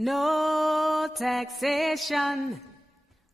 No taxation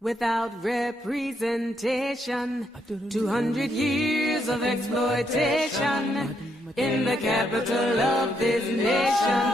without representation. 200 years of exploitation in the capital of this nation.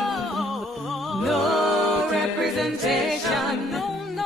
No representation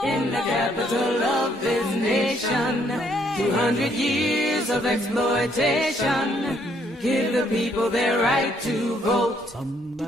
in the capital of this nation. 200 years of exploitation. Give the people their right to vote. Someone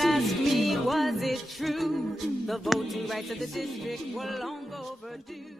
asked me, was it true? The voting rights of the district were long overdue.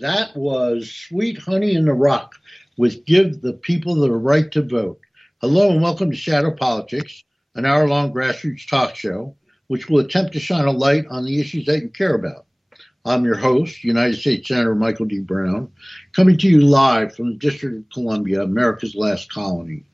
That was Sweet Honey in the Rock with Give the People the Right to Vote. Hello and welcome to Shadow Politics, an hour long grassroots talk show which will attempt to shine a light on the issues that you care about. I'm your host, United States Senator Michael D. Brown, coming to you live from the District of Columbia, America's last colony.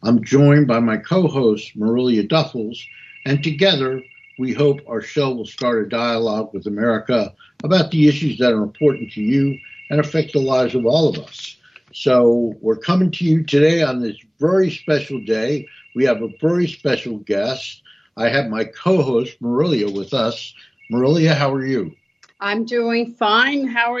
I'm joined by my co host, Marilia Duffels, and together we hope our show will start a dialogue with America about the issues that are important to you and affect the lives of all of us. So we're coming to you today on this very special day. We have a very special guest. I have my co-host Marilia with us. Marilia, how are you? I'm doing fine. How are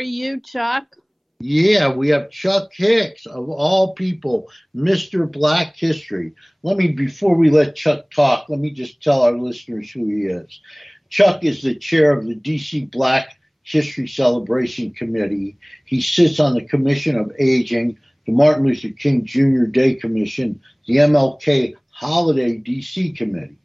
you, Chuck? Yeah, we have Chuck Hicks of all people, Mr. Black History. Let me before we let Chuck talk, let me just tell our listeners who he is. Chuck is the chair of the DC Black History Celebration Committee. He sits on the Commission of Aging, the Martin Luther King Jr. Day Commission, the MLK Holiday DC Committee.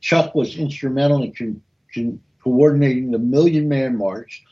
Chuck was instrumental in con- con- coordinating the Million Man March,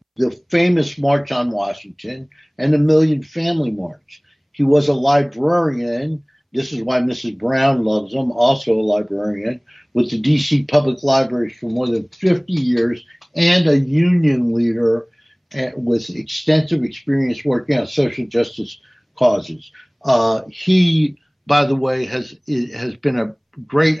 the famous March on Washington, and the Million Family March. He was a librarian. This is why Mrs. Brown loves him, also a librarian, with the DC Public Libraries for more than 50 years and a union leader eh, with extensive experience working on social justice causes. Uh, he, by the way, has has been a great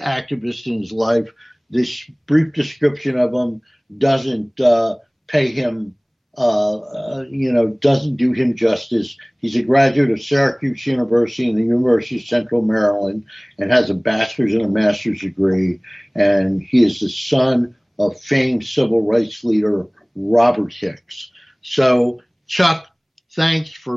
activist in his life. This brief description of him doesn't uh, pay him, uh, uh, you know, doesn't do him justice. He's a graduate of Syracuse University and the University of Central Maryland and has a bachelor's and a master's degree. And he is the son of famed civil rights leader Robert Hicks. So, Chuck, thanks for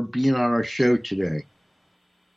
being on our show today.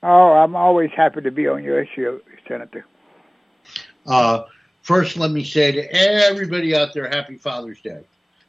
Oh, I'm always happy to be on your show, Senator. Uh, first, let me say to everybody out there, Happy Father's Day.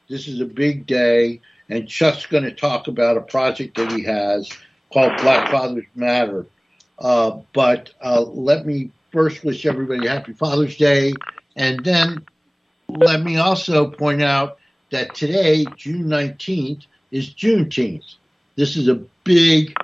This is a big day, and Chuck's going to talk about a project that he has called Black Fathers Matter. Uh, but uh, let me first wish everybody Happy Father's Day, and then let me also point out that today, June 19th, is Juneteenth. This is a big,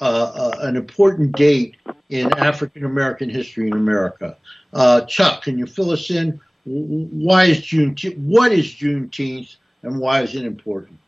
uh, uh an important date in African American history in America. Uh, Chuck, can you fill us in? Why is Juneteenth? What is Juneteenth, and why is it important?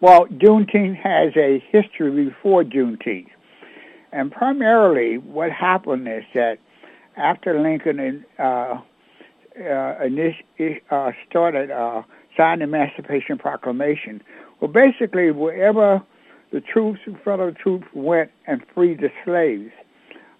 Well, Juneteenth has a history before Juneteenth, and primarily what happened is that after Lincoln uh, uh, uh, started uh, signed the Emancipation Proclamation, well, basically wherever the troops, federal troops went and freed the slaves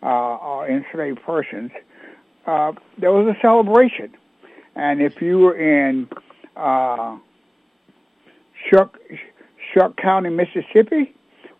or enslaved persons, uh, there was a celebration. And if you were in uh, Shuck, Shuck County, Mississippi,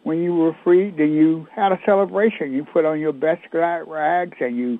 when you were free, then you had a celebration. You put on your best rags and you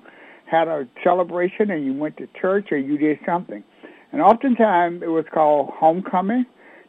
had a celebration and you went to church or you did something. And oftentimes it was called homecoming.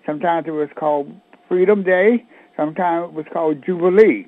Sometimes it was called Freedom Day. Sometimes it was called Jubilee.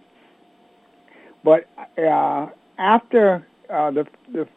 But uh, after uh, the the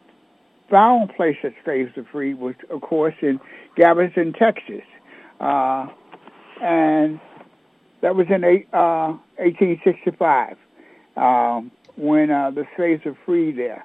found place that slaves were free was, of course, in Galveston, Texas. Uh, and that was in eight, uh, 1865 um, when uh, the slaves were free there.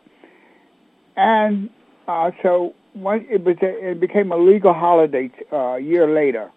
And uh, so one, it, was a, it became a legal holiday uh, a year later.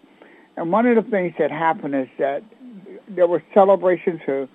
And one of the things that happened is that there were celebrations of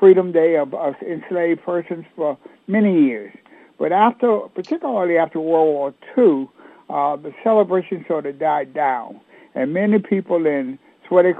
Freedom Day of, of enslaved persons for many years. But after, particularly after World War II, uh, the celebration sort of died down, and many people in Sweaty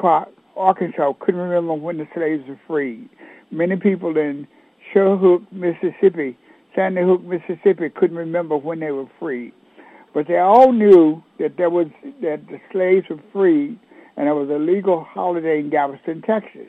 Arkansas couldn't remember when the slaves were freed. Many people in Sherhook, Mississippi, Sandy Hook, Mississippi couldn't remember when they were freed. but they all knew that there was that the slaves were free, and it was a legal holiday in Galveston, Texas.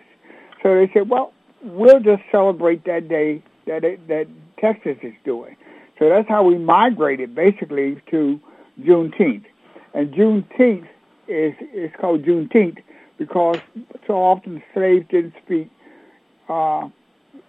So they said, well, we'll just celebrate that day that it, that Texas is doing. So that's how we migrated basically to Juneteenth. And Juneteenth is is called Juneteenth because so often slaves didn't speak uh,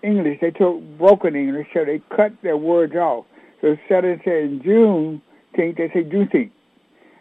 English. They took broken English, so they cut their words off. So instead of saying Juneteenth, they say Juneteenth.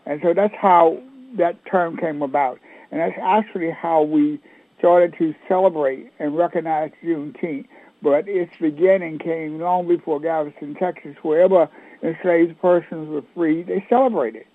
And so that's how that term came about. And that's actually how we started to celebrate and recognize Juneteenth. But its beginning came long before Galveston, Texas. Wherever enslaved persons were free, they celebrated.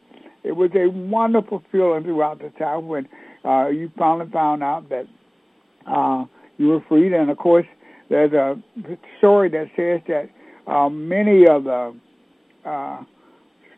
It was a wonderful feeling throughout the South when uh, you finally found out that uh, you were freed. And of course, there's a story that says that uh, many of the uh,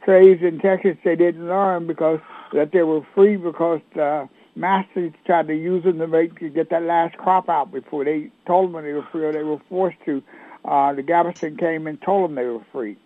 slaves in Texas they didn't learn because that they were free because the masters tried to use them to make to get that last crop out before they told them they were free or they were forced to. Uh, the Galveston came and told them they were free.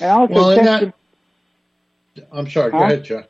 And also, well, Texas, that, I'm sorry. Go ahead, John.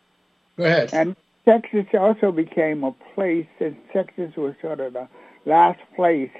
Go ahead. And Texas also became a place since Texas was sort of the last place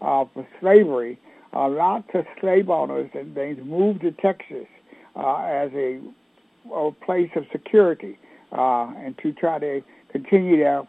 uh, for slavery. Uh, lots of slave owners and things moved to Texas uh, as a, a place of security uh, and to try to continue their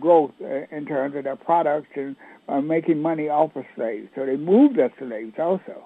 growth uh, in terms of their products and uh, making money off of slaves. So they moved their slaves also.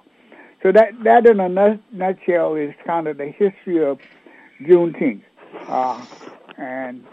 So that that in a nutshell is kind of the history of Juneteenth. Uh, and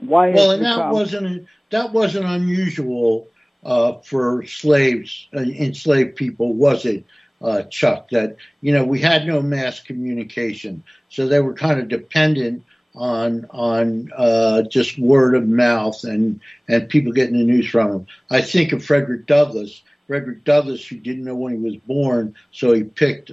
why well, and that wasn't that wasn't unusual uh, for slaves, uh, enslaved people, was it, uh, Chuck? That you know we had no mass communication, so they were kind of dependent on on uh, just word of mouth and and people getting the news from them. I think of Frederick Douglass. Frederick Douglass, who didn't know when he was born, so he picked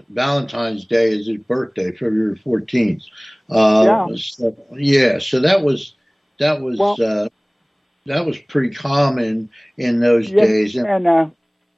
Valentine's Day as his birthday, February 14th. Uh, yeah. So, yeah. So that was that was well, uh, that was pretty common in those yes, days. And, and, uh,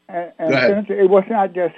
and, and it was not just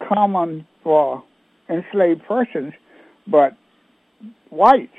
common for enslaved persons, but whites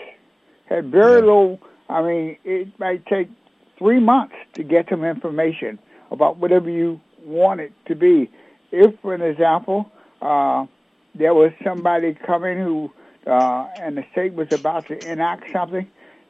had very yeah. low. I mean, it might take three months to get some information about whatever you want it to be. If, for an example, uh, there was somebody coming who, uh, and the state was about to enact something,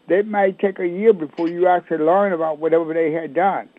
it might take a year before you actually learn about whatever they had done.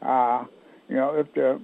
Uh, you know, if the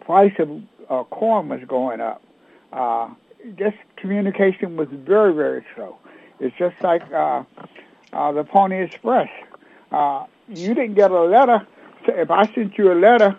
price of uh, corn was going up, uh, just communication was very, very slow. It's just like uh, uh, the Pony Express. Uh, you didn't get a letter. If I sent you a letter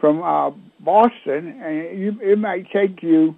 from uh, Boston, and you, it might take you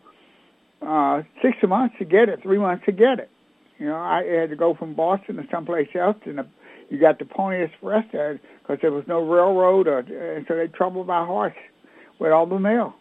uh, six months to get it, three months to get it. You know, I had to go from Boston to someplace else, and the, you got the Pony Express there because there was no railroad, or, and so they traveled by horse with all the mail.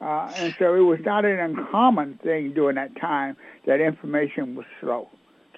Uh, and so it was not an uncommon thing during that time that information was slow,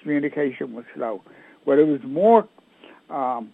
communication was slow. But it was more um,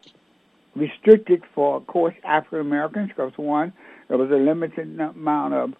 restricted for, of course, African Americans because one, there was a limited amount of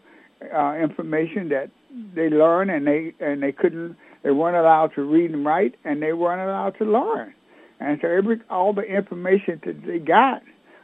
uh, information that they learned, and they and they couldn't, they weren't allowed to read and write, and they weren't allowed to learn. And so every all the information that they got,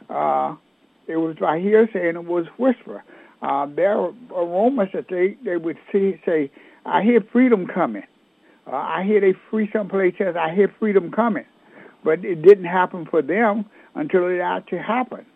uh, it was by hearsay and it was whisper. Uh, there are rumors that they, they would see, say, I hear freedom coming. Uh, I hear they free someplace else. I hear freedom coming. But it didn't happen for them until it actually happened.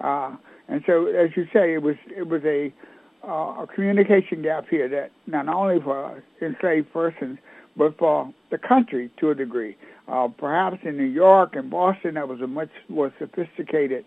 Uh, and so, as you say, it was it was a uh, a communication gap here that not only for enslaved persons, but for the country to a degree. Uh, perhaps in New York and Boston, that was a much more sophisticated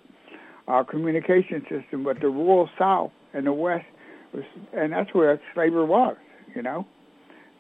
uh, communication system, but the rural South and the West was, and that's where slavery was, you know.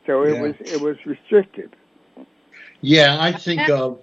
So it yeah. was it was restricted. Yeah, I think of.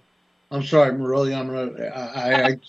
I'm sorry, Marily. I'm gonna. I I,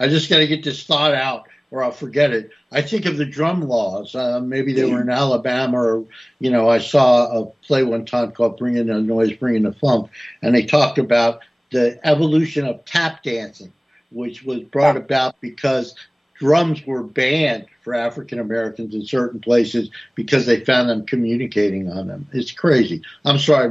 I just got to get this thought out, or I'll forget it. I think of the drum laws. Uh, maybe they were in Alabama, or you know, I saw a play one time called "Bringing the Noise, Bringing the Funk," and they talked about the evolution of tap dancing, which was brought about because drums were banned for African Americans in certain places because they found them communicating on them. It's crazy. I'm sorry,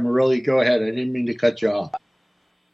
Morelli, go ahead. I didn't mean to cut you off.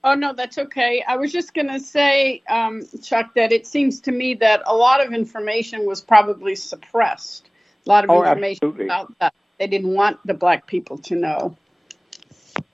Oh, no, that's okay. I was just going to say, um, Chuck, that it seems to me that a lot of information was probably suppressed. A lot of Oh, information absolutely. about that. They didn't want the black people to know.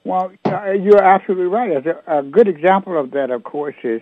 Well, you're absolutely right. A, a good example of that, of course, is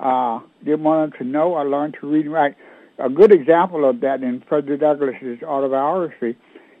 uh, didn't want them to know I learned to read and write. A good example of that in Frederick Douglass's autobiography,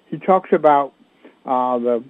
he talks about uh, the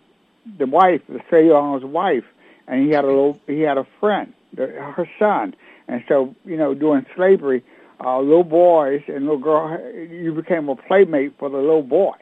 the wife, the slave owner's wife, and he had a little, he had a friend, the, her son, and so you know during slavery, uh, little boys and little girl, you became a playmate for the little boy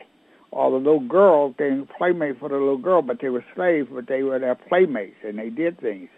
or the little girl became a playmate for the little girl, but they were slaves, but they were their playmates and they did things.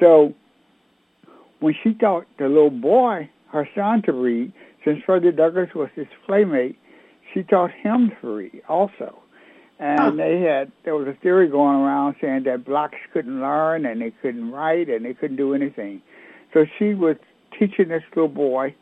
So when she taught the little boy, her son, to read, since Frederick Douglass was his playmate, she taught him to read also. And Huh. they had there was a theory going around saying that blacks couldn't learn and they couldn't write and they couldn't do anything. So she was teaching this little boy,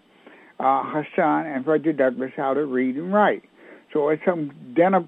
uh, her son, and Frederick Douglass how to read and write. So at some dinner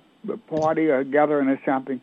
party or gathering or something,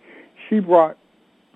she brought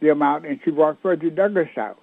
them out and she brought Frederick Douglass out.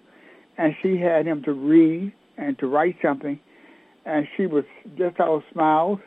And she had him to read and to write something. And she was just all smiles.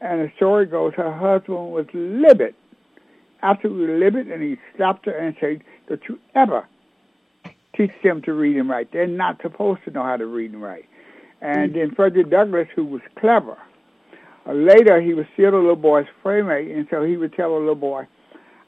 And the story goes her husband was livid, absolutely livid, and he slapped her and said, Don't you ever teach them to read and write. They're not supposed to know how to read and write. And then Frederick Douglass, who was clever, uh, later, he was still a little boy's playmate, and so he would tell a little boy,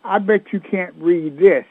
I bet you can't read this.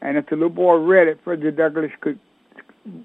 And if the little boy read it, Frederick Douglass could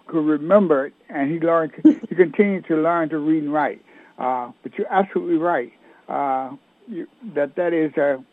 could remember it, and he learned. he continued to learn to read and write. Uh, but you're absolutely right uh, you, that that is a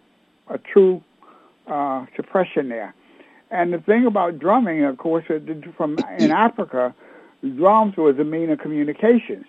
a true uh, suppression there. And the thing about drumming, of course, that from in Africa, drums was a mean of communications.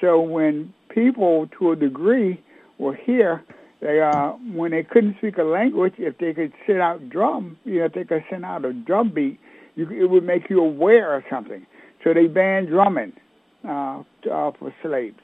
So when people, to a degree, were here, they uh, when they couldn't speak a language, if they could send out drum, you know, if they could send out a drum beat, you, it would make you aware of something. So they banned drumming uh, uh, for slaves.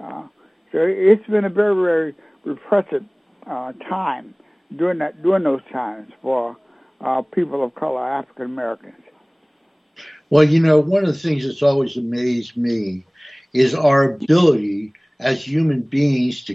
Uh, so it's been a very, very repressive uh, time during that during those times for uh, people of color, African Americans. Well, you know, one of the things that's always amazed me is our ability as human beings to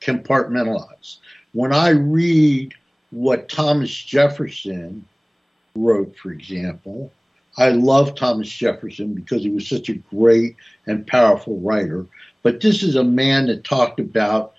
compartmentalize. When I read what Thomas Jefferson wrote, for example, I love Thomas Jefferson because he was such a great and powerful writer. But this is a man that talked about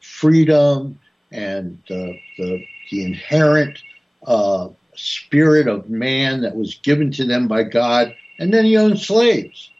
freedom and the, the, the inherent uh, spirit of man that was given to them by God, and then he owned slaves.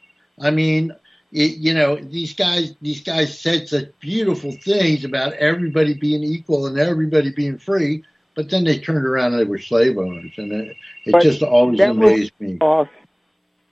I mean, it, you know, these guys these guys said such beautiful things about everybody being equal and everybody being free, but then they turned around and they were slave owners, and it, it just always that amazed me. Because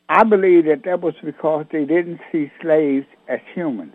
I believe that that was because they didn't see slaves as humans.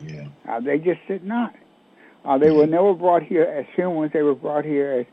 Yeah, Uh, they just did not. Uh, they were never brought here as humans. They were brought here as,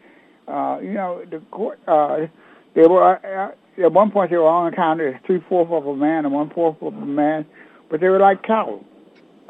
uh, you know, the court. Uh, they were uh, at one point they were only counted as three fourths of a man and one fourth of a man, but they were like cattle.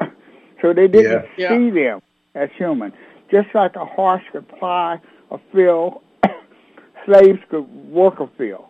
so they didn't Yeah. see them as human. Just like a horse could ply a field, slaves could work a field.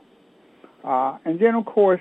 Uh, and then, of course,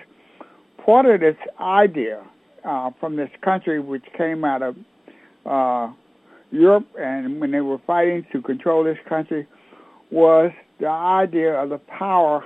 part of this idea uh, from this country, which came out of uh, Europe, and when they were fighting to control this country, was the idea of the power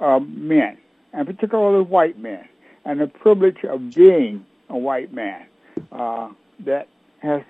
of men, and particularly white men, and the privilege of being a white man uh, that has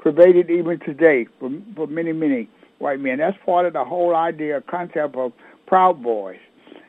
pervaded even today for, for many, many white men. That's part of the whole idea, concept of Proud Boys.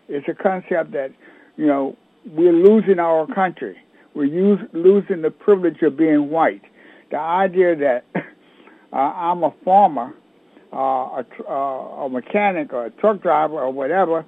It's a concept that, you know, we're losing our country. We're use, losing the privilege of being white. The idea that uh, I'm a farmer, uh, a, uh, a mechanic, or a truck driver, or whatever,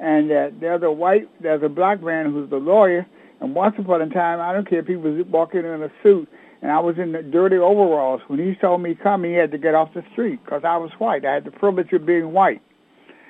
and that there's a white, there's a black man who's the lawyer, and once upon a time, I don't care if he was walking in a suit, and I was in the dirty overalls. When he saw me coming, he had to get off the street because I was white. I had the privilege of being white.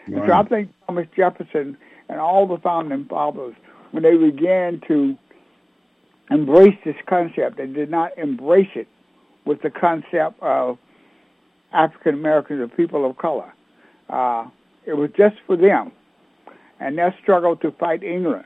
And so I think Thomas Jefferson and all the founding fathers, when they began to embrace this concept. They did not embrace it with the concept of African Americans or people of color. Uh, it was just for them. And their struggle to fight England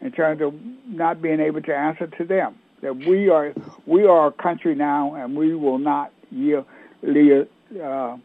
in terms of not being able to answer to them. That we are we are a country now, and we will not yield, uh,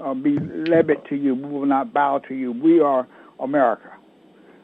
uh, be levied to you. We will not bow to you. We are America.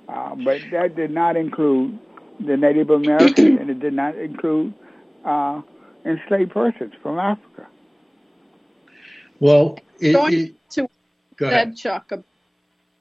Uh, but that did not include the Native Americans, and it did not include uh, enslaved persons from Africa. Well, it, going it, to go said Chuck,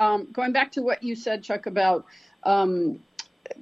um, going back to what you said, Chuck, about um,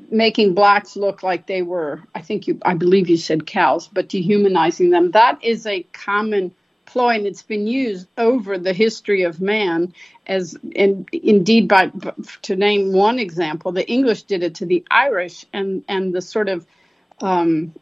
making blacks look like they were, I think you, I believe you said cows, but dehumanizing them. That is a common ploy, and it's been used over the history of man. As and indeed, by to name one example, the English did it to the Irish, and and the sort of um,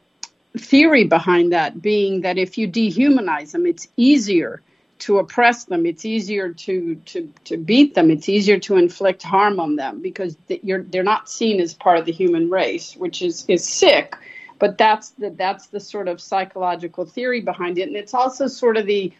theory behind that being that if you dehumanize them, it's easier to oppress them. It's easier to to to beat them. It's easier to inflict harm on them because they're not seen as part of the human race, which is is sick. But that's the that's the sort of psychological theory behind it, and it's also sort of the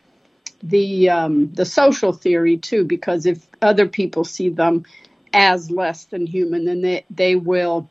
the um, the social theory too. Because if other people see them as less than human, then they they will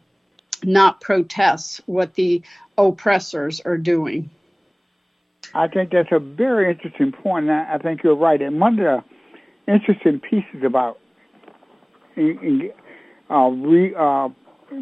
not protest what the oppressors are doing. I think that's a very interesting point, and I, think you're right. And one of the interesting pieces about in, in, uh, re, uh,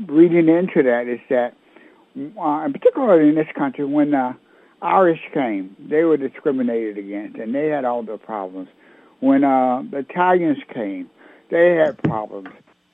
reading into that is that, uh, and particularly in this country, when the Irish came, they were discriminated against, and they had all the problems. When uh, the Italians came, they had problems.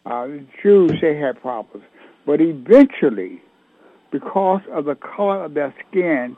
Uh, the Jews, they had problems. But eventually, because of the color of their skin,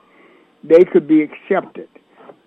they could be accepted.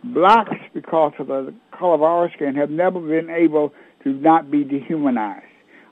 Blacks, because of the color of our skin, have never been able to not be dehumanized.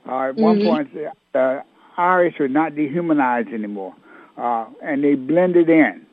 Uh, at mm-hmm. one point, the uh, Irish were not dehumanized anymore, uh, and they blended in.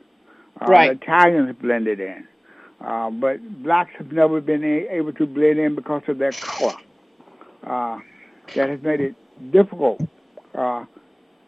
Uh, right. Italians blended in. Uh, but blacks have never been a- able to blend in because of their color. Uh, that has made it difficult uh,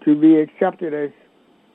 to be accepted as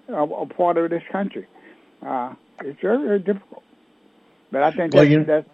a, a part of this country. Uh, it's very, very difficult. But I think well, you... that's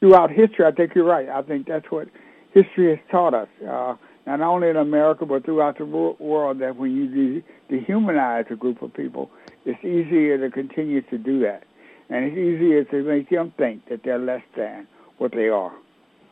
throughout history. I think you're right. I think that's what history has taught us, uh, not only in America but throughout the world. That when you de- dehumanize a group of people, it's easier to continue to do that, and it's easier to make them think that they're less than what they are.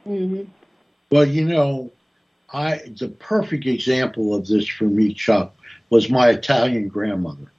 Mm-hmm. Well, you know, I the perfect example of this for me, Chuck, was my Italian grandmother.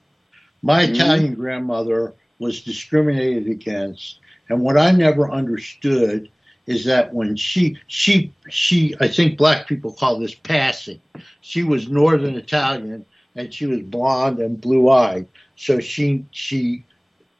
My mm-hmm. Italian grandmother was discriminated against. And what I never understood is that when she she she I think black people call this passing. She was northern Italian and she was blonde and blue eyed. So she she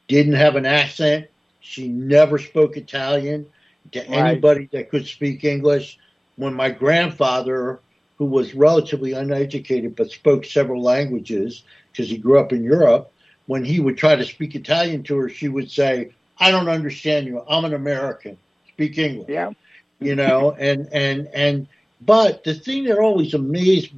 didn't have an accent. She never spoke Italian to right. anybody that could speak English. When my grandfather, who was relatively uneducated but spoke several languages because he grew up in Europe, when he would try to speak Italian to her, she would say, "I don't understand you. I'm an American. Speak English." Yeah. You know, and and and but the thing that always amazed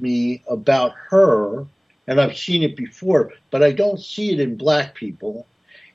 me about her, and I've seen it before, but I don't see it in black people,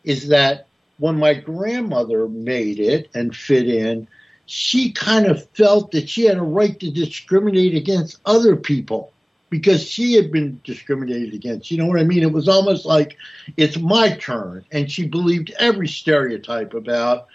is that when my grandmother made it and fit in, she kind of felt that she had a right to discriminate against other people because she had been discriminated against. You know what I mean? It was almost like it's my turn. And she believed every stereotype about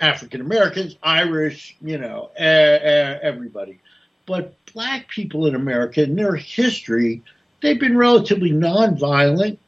African Americans, Irish, you know, everybody. But black people in America, in their history, they've been relatively nonviolent.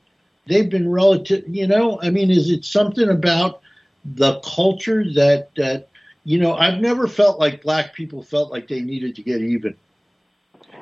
They've been relative, you know, I mean, is it something about the culture that, that, you know, I've never felt like black people felt like they needed to get even.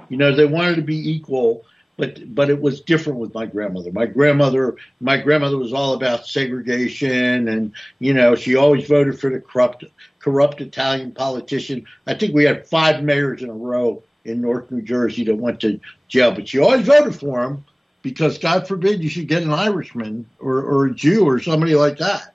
You know, they wanted to be equal, but but it was different with my grandmother. My grandmother, my grandmother was all about segregation, and you know, she always voted for the corrupt corrupt Italian politician. I think we had five mayors in a row in North New Jersey that went to jail, but she always voted for him because God forbid you should get an Irishman or, or a Jew or somebody like that.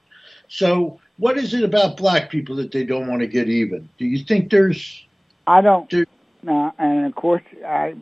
So, what is it about black people that they don't want to get even? Do you think there's? I don't. There, now, and of course, I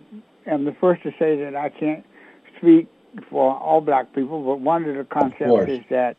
am the first to say that I can't speak for all black people, but one of the concepts is that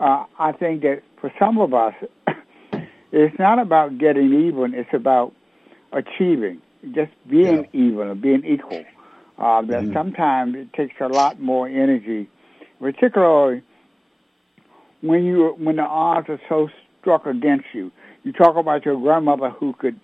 uh, I think that for some of us, it's not about getting even; it's about achieving, just being yeah. even or being equal. Uh, that mm-hmm. sometimes it takes a lot more energy, particularly when you when the odds are so struck against you. You talk about your grandmother who could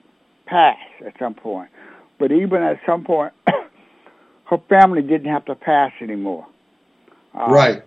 pass at some point, but even at some point, her family didn't have to pass anymore. Uh, right.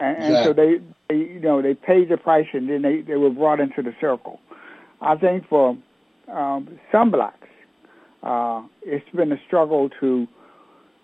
And, and so they, they, you know, they paid the price, and then they they were brought into the circle. I think for um, some blacks, uh, it's been a struggle to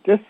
just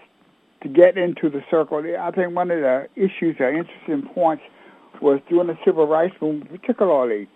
to get into the circle. I think one of the issues or interesting points was during the Civil Rights Movement, particularly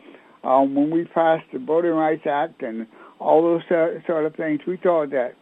um, when we passed the Voting Rights Act and all those sort of things. We thought that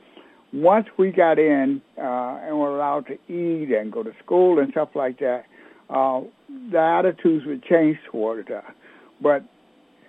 once we got in uh, and were allowed to eat and go to school and stuff like that, uh, the attitudes would change toward us. But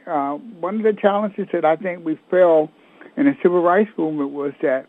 uh, one of the challenges that I think we felt in the civil rights movement was that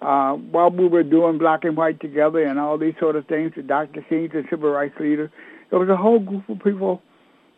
uh, while we were doing black and white together and all these sort of things, the Dr. King's a civil rights leader, there was a whole group of people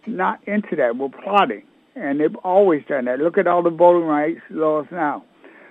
not into that, were plotting. And they've always done that. Look at all the voting rights laws now.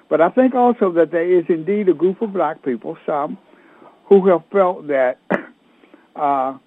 But I think also that there is indeed a group of black people, some, who have felt that uh,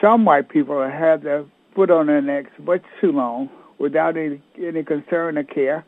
some white people have had their foot on their necks much too long without any, any concern or care,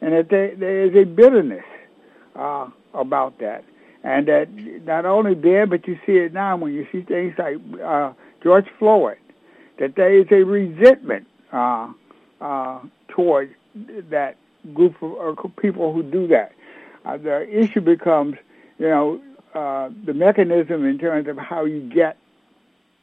and that there, there is a bitterness uh, about that. And that not only there, but you see it now when you see things like uh, George Floyd, that there is a resentment uh, uh, that group of uh, people who do that. Uh, the issue becomes, you know, uh, the mechanism in terms of how you get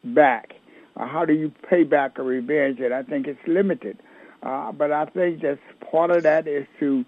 back, uh, how do you pay back a revenge, and I think it's limited. Uh, but I think that part of that is to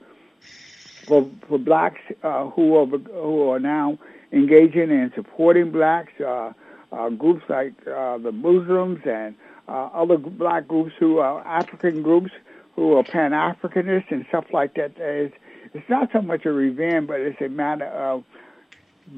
for for blacks uh, who are who are now engaging and supporting blacks, uh, uh, groups like uh, the Muslims and uh, other black groups who are African groups who are Pan Africanists and stuff like that. It's, it's not so much a revenge, but it's a matter of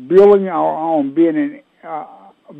building our own, being an, uh,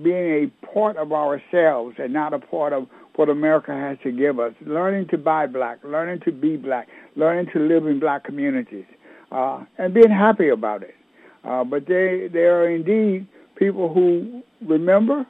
being a part of ourselves and not a part of what America has to give us. Learning to buy black, learning to be black, learning to live in black communities uh, and being happy about it. Uh, but they, there are indeed people who remember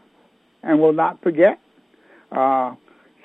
and will not forget. Uh,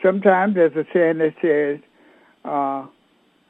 sometimes there's a saying that says, uh,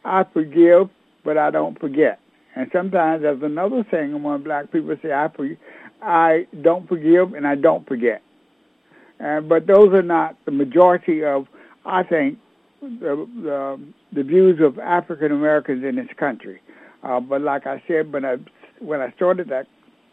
I forgive, but I don't forget. And sometimes there's another saying when black people say, I, for, I don't forgive and I don't forget. Uh, but those are not the majority of, I think, the, the, the views of African Americans in this country. Uh, but like I said, when I when I started that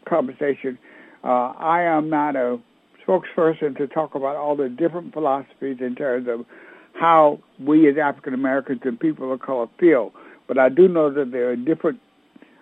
conversation, uh, I am not a spokesperson to talk about all the different philosophies in terms of how we as African Americans and people of color feel. But I do know that there are different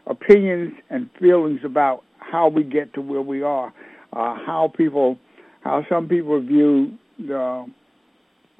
opinions and feelings about how we get to where we are, uh, how people, how some people view the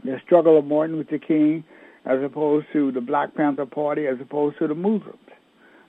the struggle of Martin Luther King as opposed to the Black Panther Party, as opposed to the Muslims.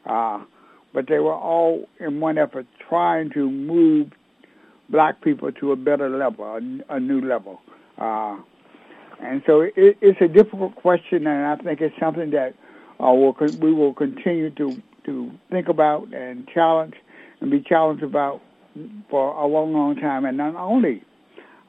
Uh, but they were all in one effort trying to move black people to a better level, a, a new level. Uh, and so it, it's a difficult question, and I think it's something that uh, we'll, we will continue to, to think about and challenge and be challenged about for a long, long time. And not only,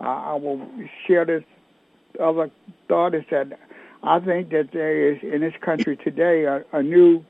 uh, I will share this other thought is that I think that there is in this country today a, a new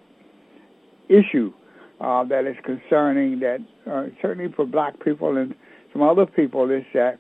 issue uh, that is concerning that uh, certainly for black people and some other people is that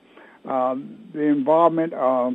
um, the involvement of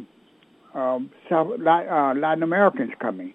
um, South, uh, Latin Americans coming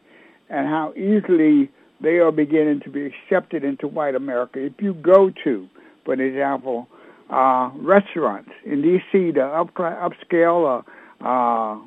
and how easily they are beginning to be accepted into white America. If you go to, for example, uh, restaurants in D.C., the up, upscale uh, uh,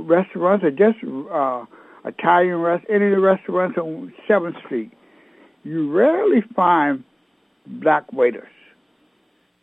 restaurants are just uh, Italian rest, any of the restaurants on Seventh Street you rarely find black waiters.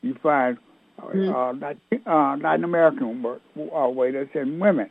You find uh, mm. uh, uh, Latin American uh, waiters and women,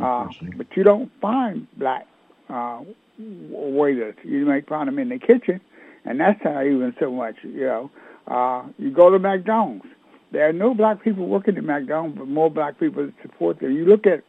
uh, but you don't find black uh, waiters. You may find them in the kitchen, and that's not even so much, you know. Uh, you go to McDonald's. There are no black people working at McDonald's, but more black people support them. You look at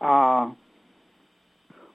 uh,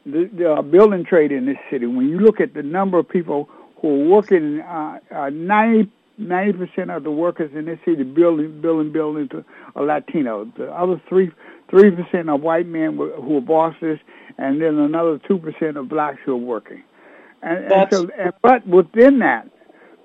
the, the uh, building trade in this city. When you look at the number of people who are working, uh, uh, 90 percent of the workers in this city building building buildings are Latino. The other three three percent are white men who are bosses, and then another two percent of blacks who are working. And, and so, and, but within that,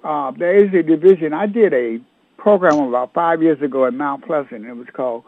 uh, there is a division. I did a program about five years ago at Mount Pleasant. It was called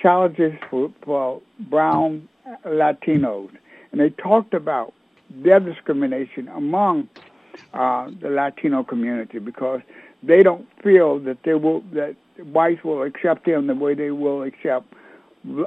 Challenges for, for Brown Latinos, and they talked about their discrimination among uh, the Latino community because they don't feel that they will that whites will accept them the way they will accept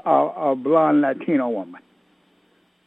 a, a blonde Latino woman.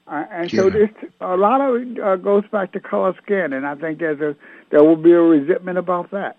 Uh, and yeah. so this a lot of it uh, goes back to color skin, and I think there's a there will be a resentment about that.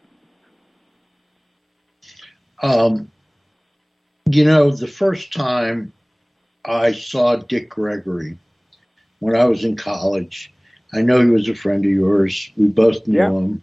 Um, you know, the first time I saw Dick Gregory when I was in college, I know he was a friend of yours. We both knew yeah. him.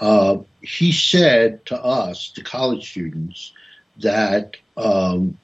Uh, he said to us, to college students, that um,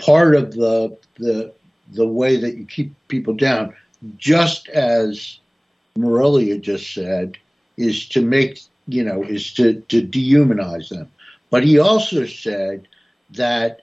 part of the the the way that you keep people down, just as Marilia just said, is to make you know is to to dehumanize them. But he also said that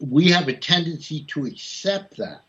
we have a tendency to accept that.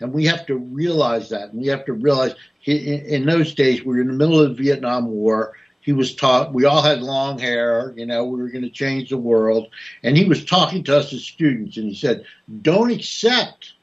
And we have to realize that. And we have to realize in, those days, we were in the middle of the Vietnam War. He was taught, we all had long hair, you know, we were going to change the world. And he was talking to us as students, and he said, don't accept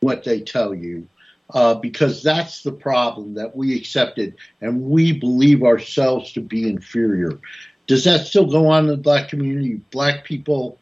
what they tell you. Uh, because that's the problem that we accepted and we believe ourselves to be inferior. Does that still go on in the black community? Black people,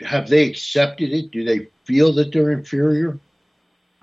have they accepted it? Do they feel that they're inferior?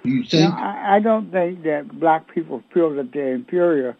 Do you think? No, I, I don't think that black people feel that they're inferior.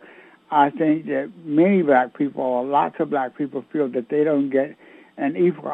I think that many black people, or lots of black people, feel that they don't get an equal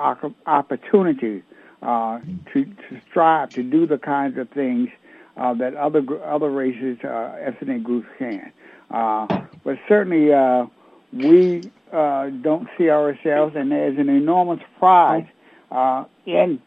opportunity uh, to, to strive to do the kinds of things uh, that other other races, uh, ethnic groups can. Uh, but certainly, uh, we uh, don't see ourselves, and there's an enormous pride uh, in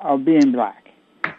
uh, being black.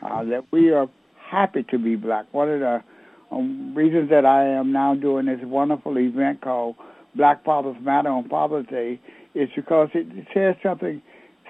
Uh, that we are happy to be black. One of the um, reasons that I am now doing this wonderful event called Black Fathers Matter on Father's Day is because it says something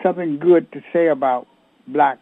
something good to say about black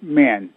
men.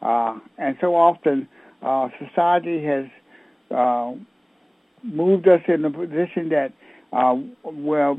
Uh, and so often, uh, society has uh, moved us in a position that uh, where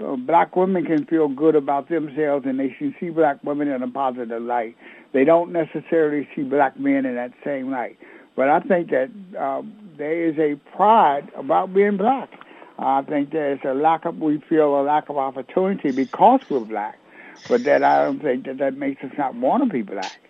uh, black women can feel good about themselves and they can see black women in a positive light. They don't necessarily see black men in that same light. But I think that uh, there is a pride about being black. I think there's a lack of, we feel a lack of opportunity because we're black, but that I don't think that that makes us not want to be black,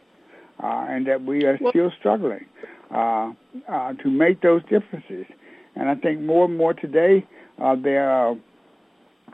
uh, and that we are still struggling uh, uh, to make those differences. And I think more and more today, uh, there are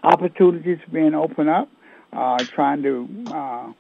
opportunities being opened up, uh, trying to uh,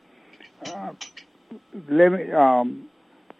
uh, limit, um,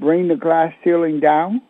bring the glass ceiling down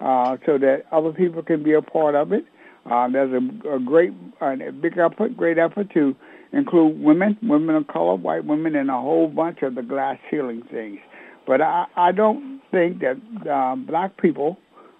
uh, so that other people can be a part of it. Uh, there's a, a great, a big effort, great effort to include women, women of color, white women, and a whole bunch of the glass ceiling things. But I, I don't think that uh, black people,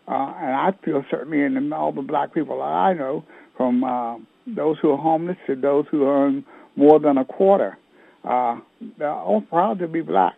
uh, and I feel certainly in all the black people that I know, from uh, those who are homeless to those who earn more than a quarter, uh, they're all proud to be black.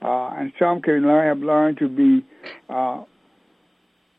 Uh, and some can learn, have learned to be uh,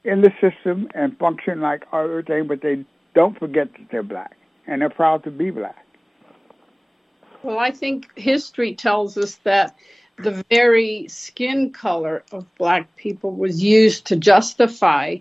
in the system and function like everything, but they don't forget that they're black, and they're proud to be black. Well, I think history tells us that the very skin color of black people was used to justify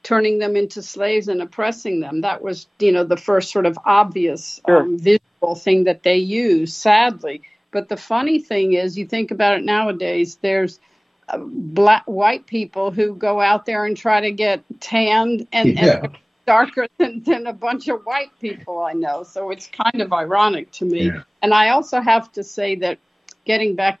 turning them into slaves and oppressing them. That was, you know, the first sort of obvious sure. um, visual thing that they used, sadly. But the funny thing is, you think about it nowadays, there's uh, black white people who go out there and try to get tanned and, yeah. and darker than, than a bunch of white people I know. So it's kind of ironic to me. Yeah. And I also have to say that getting back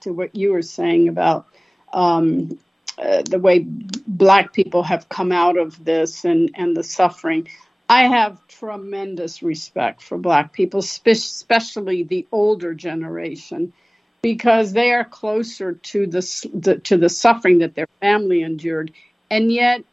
to what you were saying about um, uh, the way black people have come out of this and, and the suffering, I have tremendous respect for black people, especially the older generation, because they are closer to the, to the suffering that their family endured, and yet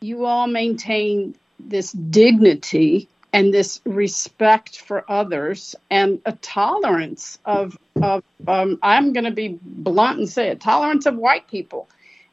you all maintain this dignity and this respect for others and a tolerance of of um, I'm going to be blunt and say it tolerance of white people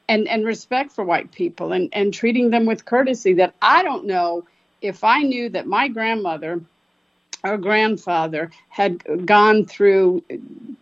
and and respect for white people and and treating them with courtesy that I don't know if I knew that my grandmother or grandfather had gone through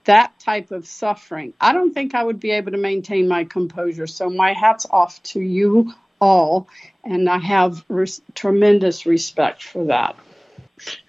that type of suffering I don't think I would be able to maintain my composure so my hats off to you all and I have res- tremendous respect for that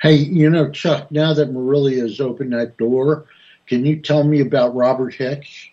Hey, you know, Chuck, now that Marilia has opened that door, can you tell me about Robert Hicks?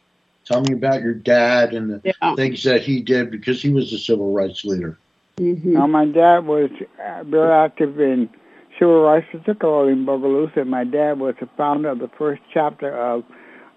Tell me about your dad and the yeah. things that he did because he was a civil rights leader. Mm-hmm. Now, my dad was uh, very active in civil rights, particularly in Bogalusa. My dad was the founder of the first chapter of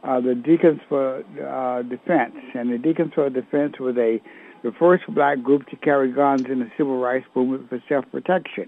uh, the Deacons for uh, Defense, and the Deacons for Defense was a the first black group to carry guns in the civil rights movement for self-protection.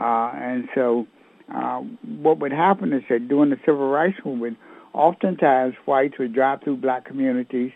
Uh, and so, uh, what would happen is that during the civil rights movement, oftentimes whites would drive through black communities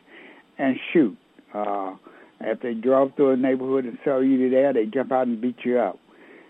and shoot. Uh, if they drove through a neighborhood and saw you there, they jump out and beat you up.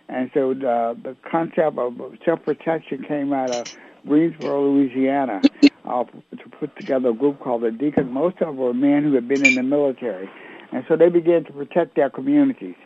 And so the, the concept of self-protection came out of Greensboro, Louisiana, uh, to put together a group called the Deacons. Most of them were men who had been in the military. And so they began to protect their communities.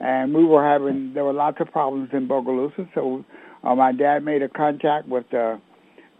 And we were having, there were lots of problems in Bogalusa. So uh, my dad made a contact with the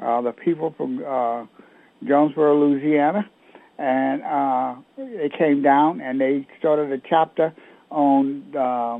uh, the people from uh, Jonesboro, Louisiana, and uh, they came down and they started a chapter on uh,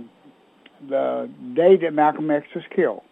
the day that Malcolm X was killed,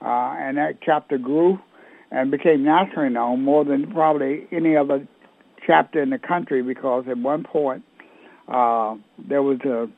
uh, and that chapter grew and became nationally known more than probably any other chapter in the country because at one point uh, there was a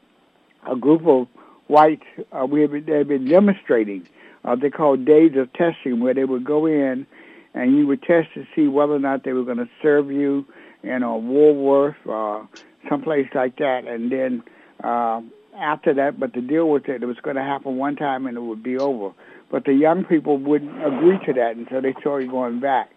a group of whites uh, we had been, they had been demonstrating. Uh, they called days of testing, where they would go in and you would test to see whether or not they were going to serve you in a Woolworth, uh, someplace like that, and then uh, after that. But the deal was that it was going to happen one time and it would be over. But the young people wouldn't agree to that, and so they started going back.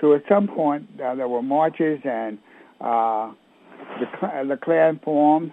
So at some point, uh, there were marches and uh, the the Klan formed,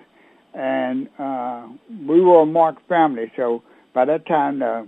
and uh, we were a marked family. So by that time, the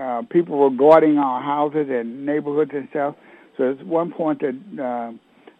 uh, people were guarding our houses and neighborhoods and stuff. So at one point, the, uh,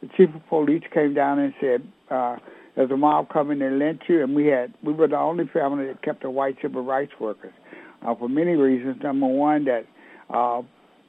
the chief of police came down and said, uh, "There's a mob coming to lynch you." And we had we were the only family that kept the white civil rights workers uh, for many reasons. Number one, that uh,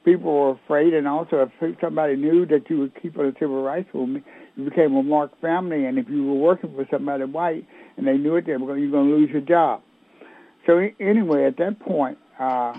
people were afraid, and also if somebody knew that you were keeping the civil rights movement, you became a marked family, and if you were working for somebody white and they knew it, they were going, you're going to lose your job. So anyway, at that point, uh,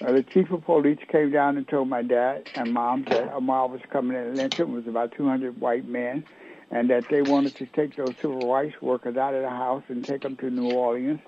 uh, the chief of police came down and told my dad and mom that a mob was coming in Lincoln. It was about 200 white men, and that they wanted to take those civil rights workers out of the house and take them to New Orleans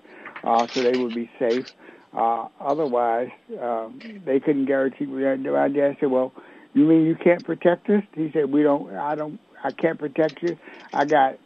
uh, so they would be safe. Uh, otherwise, uh, they couldn't guarantee. My dad said, "Well, you mean you can't protect us?" He said, "We don't. I don't. I can't protect you. I got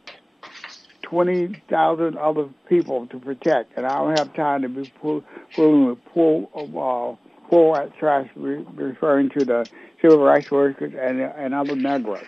20,000 other people to protect, and I don't have time to be fooling with poor, uh, poor white trash, re- referring to the civil rights workers and, and other Negroes.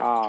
Uh,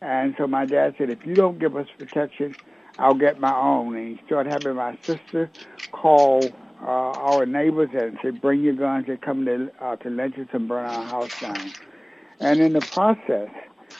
and so my dad said, if you don't give us protection, I'll get my own. And he started having my sister call uh, our neighbors and say, bring your guns and come to, uh, to lynch and burn our house down. And in the process,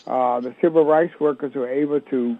uh, the civil rights workers were able to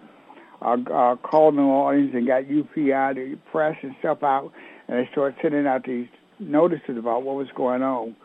uh, uh, called New Orleans and got UPI to press and stuff out, and they started sending out these notices about what was going on.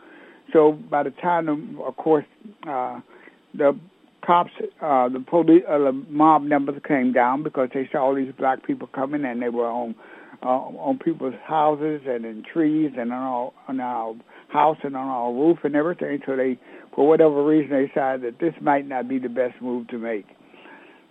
So by the time, of course, uh, the cops, uh, the police, uh, the mob numbers came down because they saw all these black people coming, and they were on uh, on people's houses and in trees and on our, on our house and on our roof and everything. So they, for whatever reason, they decided that this might not be the best move to make.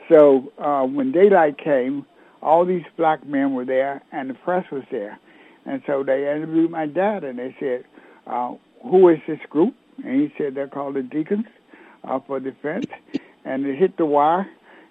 So uh, when daylight came, all these black men were there, and the press was there. And so they interviewed my dad, and they said, uh, "Who is this group?" And he said they're called the Deacons uh, for Defense. And it hit the wire,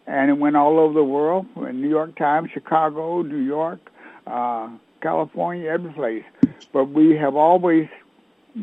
and it went all over the world. In New York Times, Chicago, New York, uh, California, every place. But we have always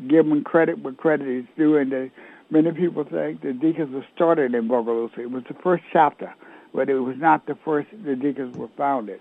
given credit where credit is due, and the, many people think the deacons were started in Bogalusa. It was the first chapter, but it was not the first the deacons were founded.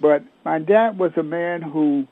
But my dad was a man who,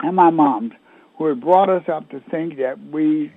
and my mom, who had brought us up to think that we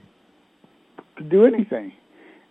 could do anything,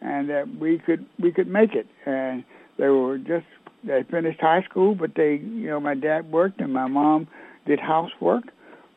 and that we could we could make it. And they were just they finished high school, but they you know my dad worked and my mom did housework,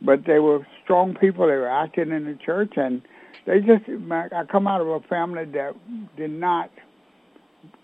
but they were strong people. They were active in the church, and they just I come out of a family that did not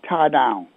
tie down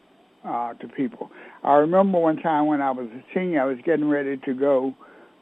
uh, to people. I remember one time when I was a senior, I was getting ready to go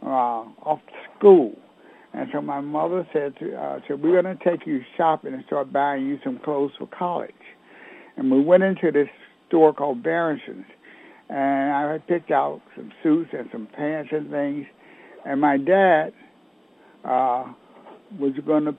uh, off to school. And so my mother said, to, uh, so we're going to take you shopping and start buying you some clothes for college. And we went into this store called Baronson's. And I had picked out some suits and some pants and things. And my dad uh, was going to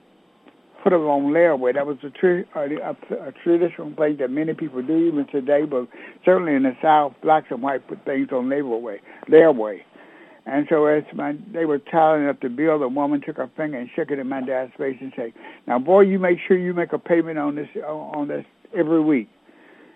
put them on layaway. That was a, tri- a, a, a traditional thing that many people do even today, but certainly in the South, blacks and whites put things on layaway. layaway. And so as my they were tallying up the bill, the woman took her finger and shook it in my dad's face and said, "Now, boy, you make sure you make a payment on this on this every week."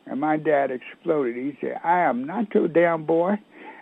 And my dad exploded. He said, "I am not your damn boy."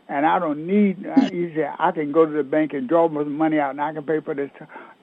and I don't need. Uh, he said I can go to the bank and draw money out, and I can pay for this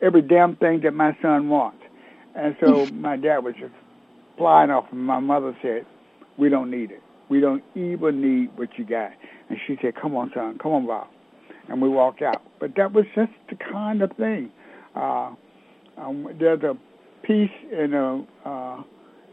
every damn thing that my son wants. And so my dad was just flying off, and my mother said, "We don't need it. We don't even need what you got." And she said, "Come on, son. Come on, Bob." And we walked out. But that was just the kind of thing. Uh, um, there's a piece in a uh,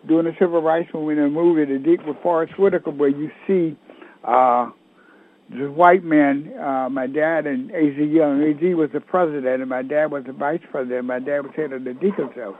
during the civil rights movement in a movie, The Deep with Forest Whitaker, where you see uh, the white man, uh, my dad and A.Z. Young. A.Z. was the president, and my dad was the vice president. My dad was head of the deacon cell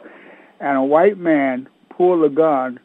and a white man pulled a gun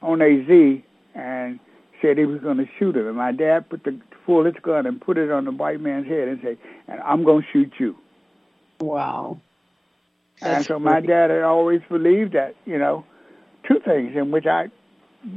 on AZ and said he was going to shoot him. And my dad put the pulled his gun and put it on the white man's head and said, "And I'm going to shoot you." Wow. That's and so my dad had always believed that, you know, two things in which I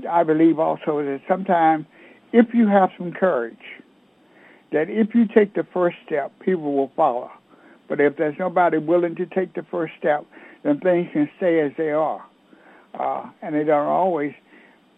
I believe also is that sometimes if you have some courage, that if you take the first step, people will follow. But if there's nobody willing to take the first step, then things can stay as they are. Uh, and they don't always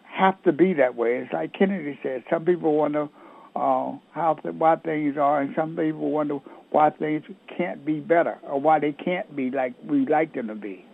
have to be that way. It's like Kennedy said, some people wonder uh, how why things are, and some people wonder why things can't be better or why they can't be like we like them to be.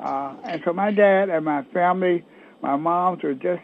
Uh, and so my dad and my family, my moms were just,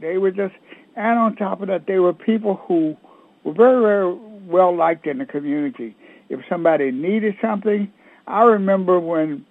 they were just, and on top of that, they were people who were very, very well liked in the community. If somebody needed something, I remember when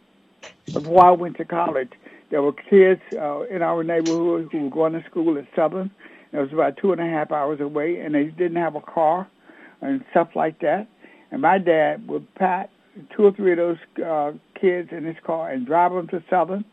before I went to college, there were kids uh, in our neighborhood who were going to school at Southern. It was about two and a half hours away, and they didn't have a car and stuff like that. And my dad would pack two or three of those uh, kids in his car and drive them to Southern,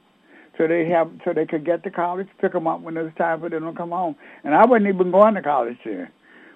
so they have so they could get to college, pick them up when it was time for them to come home. And I wasn't even going to college then,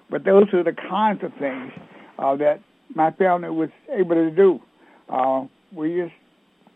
but those are the kinds of things uh, that my family was able to do. Uh, we just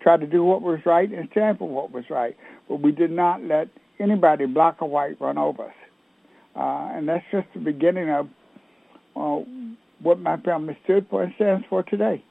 tried to do what was right and stand for what was right. But we did not let anybody, black or white, run over us. Uh, and that's just the beginning of uh, what my family stood for and stands for today.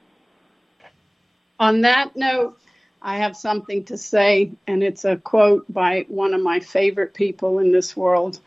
On that note, I have something to say, and it's a quote by one of my favorite people in this world,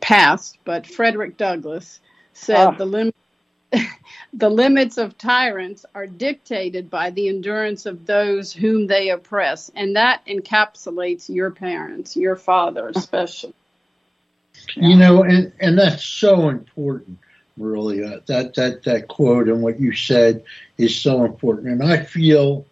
past, but Frederick Douglass said, ah. "The limit the limits of tyrants are dictated by the endurance of those whom they oppress, and that encapsulates your parents, your father especially. You know, and, and that's so important, Marilia. That that that quote and what you said is so important. And I feel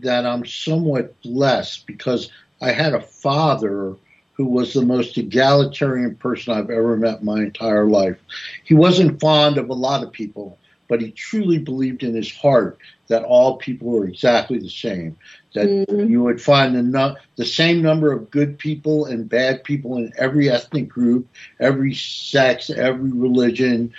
that I'm somewhat blessed because I had a father who was the most egalitarian person I've ever met my entire life. He wasn't fond of a lot of people, but he truly believed in his heart that all people were exactly the same. That mm-hmm. you would find the, no, the same number of good people and bad people in every ethnic group, every sex, every religion.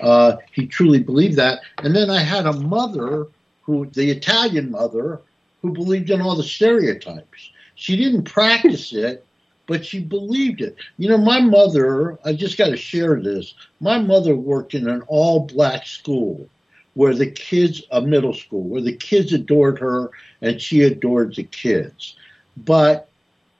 Uh, he truly believed that. And then I had a mother who, the Italian mother, who believed in all the stereotypes. She didn't practice it, but she believed it. You know, my mother, I just got to share this. My mother worked in an all black school where the kids, a middle school, where the kids adored her and she adored the kids. But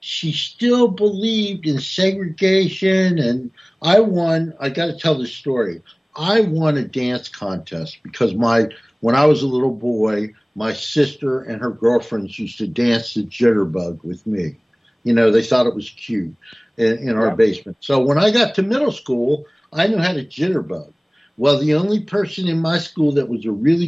she still believed in segregation. And I won, I got to tell this story. I won a dance contest because my, when I was a little boy, my sister and her girlfriends used to dance the jitterbug with me. You know, they thought it was cute in, in our basement. So when I got to middle school, I knew how to jitterbug. Well, the only person in my school that was a really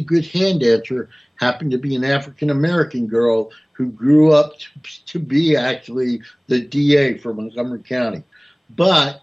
good hand dancer happened to be an African American girl who grew up to, to, be actually the DA for Montgomery County. But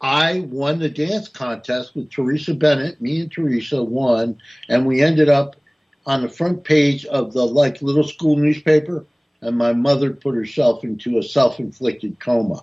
I won the dance contest with Teresa Bennett. Me and Teresa won, and we ended up on the front page of the like little school newspaper. And my mother put herself into a self-inflicted coma.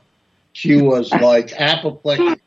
She was like apoplectic.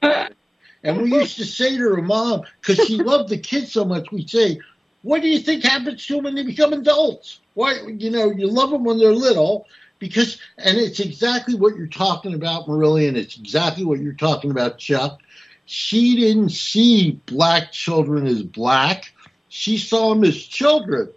And we used to say to her mom, because she loved the kids so much, we'd say, What do you think happens to them when they become adults? Why, you know, you love them when they're little, because, and it's exactly what you're talking about, Marilia. and it's exactly what you're talking about, Chuck. She didn't see black children as black. She saw them as children.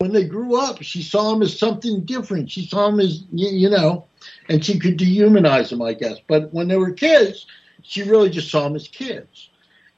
When they grew up, she saw him as something different. She saw him as, you know, and she could dehumanize him, I guess. But when they were kids, she really just saw him as kids.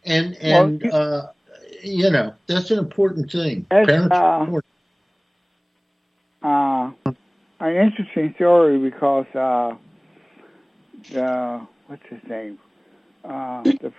And, and, well, uh, you know, that's an important thing. Parents uh, important. Uh, an interesting story because uh, the what's his name, uh, the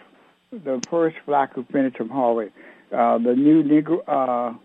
the first black who finished from Harvard, uh, the new Negro.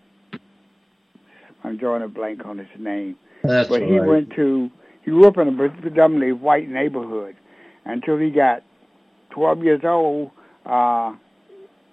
I'm drawing a blank on his name, That's but right. he went to he grew up in a predominantly white neighborhood until he got 12 years old. Uh,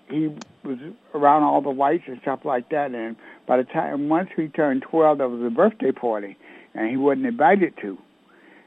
he was around all the whites and stuff like that, and by the time once he turned 12, there was a birthday party, and he wasn't invited to.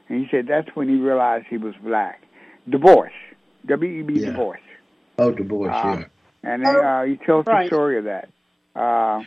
And he said that's when he realized he was black. Du Bois, W-E-B Yeah. Du Bois. Oh, Du Bois, Uh, yeah. And then, uh, he tells the Right. story of that. Uh,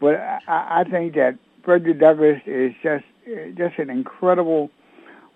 but I, I think that Frederick Douglass is just just an incredible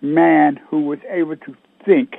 man who was able to think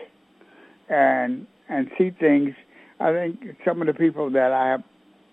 and and see things. I think some of the people that I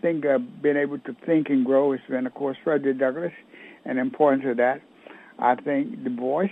think have been able to think and grow has been, of course, Frederick Douglass, and the importance of that. I think Du Bois.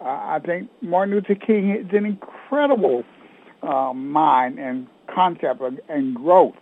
Uh, I think Martin Luther King is an incredible uh, mind and concept of, and growth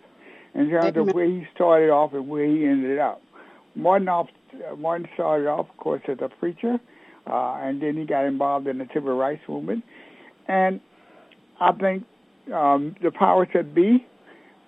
in terms of where he started off and where he ended up. Martin, off, Martin started off, of course, as a preacher, uh, and then he got involved in the civil rights movement. And I think um, the powers that be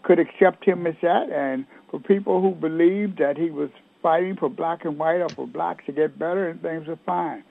could accept him as that, and for people who believed that he was fighting for black and white or for blacks to get better and things were fine.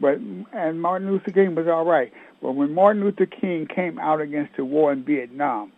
But and Martin Luther King was all right. But when Martin Luther King came out against the war in Vietnam,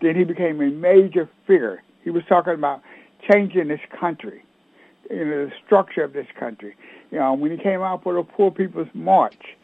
then he became a major figure. He was talking about changing this country, you know, the structure of this country. You know, when he came out for the Poor People's March,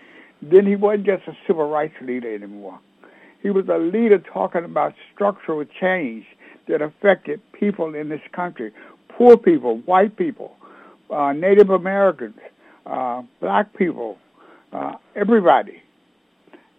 then he wasn't just a civil rights leader anymore. He was a leader talking about structural change that affected people in this country, poor people, white people, uh, Native Americans, uh, black people, uh, everybody.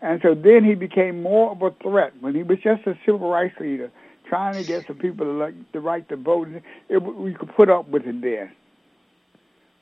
And so then he became more of a threat when he was just a civil rights leader trying to get some people to like, the right to vote. It, we could put up with it then.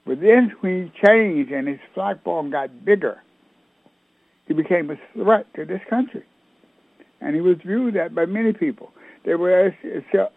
But then when he changed and his platform got bigger, he became a threat to this country. And he was viewed that by many people. They were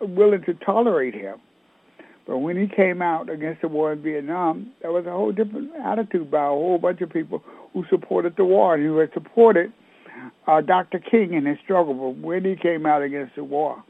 willing to tolerate him. But when he came out against the war in Vietnam, there was a whole different attitude by a whole bunch of people who supported the war and who had supported uh, Dr. King in his struggle. But when he came out against the war,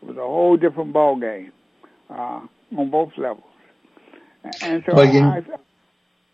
it was a whole different ball game uh, on both levels. And so Well, you- I,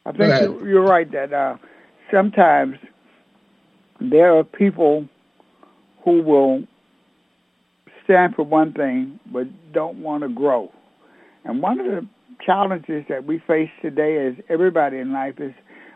I think you're right that uh, sometimes there are people who will stand for one thing but don't want to grow. And one of the challenges that we face today as everybody in life is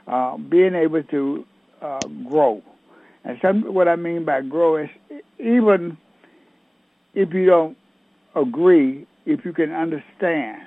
uh, being able to uh, grow. And some what I mean by grow is even if you don't agree, if you can understand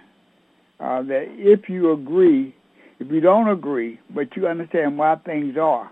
uh, that if you agree, if you don't agree, but you understand why things are,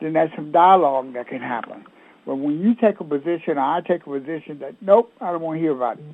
then there's some dialogue that can happen. But when you take a position, or I take a position that nope, I don't want to hear about it.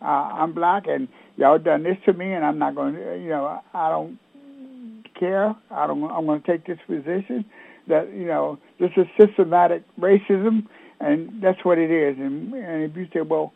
Uh, I'm black, and y'all done this to me, and I'm not going to, you know, I don't care. I don't. I'm going to take this position that you know this is systematic racism, and that's what it is. And and if you say, well,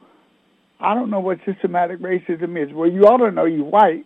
I don't know what systematic racism is, well, you ought to know you're white.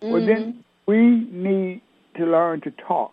Mm-hmm. Well, then we need to learn to talk.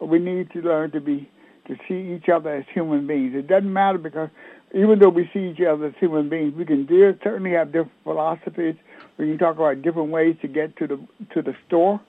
We need to learn to be to see each other as human beings. It doesn't matter because even though we see each other as human beings, we can certainly have different philosophies. We can talk about different ways to get to the to the store,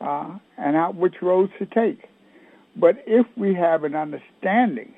uh, and how, which roads to take. But if we have an understanding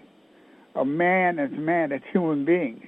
of man as man as human beings,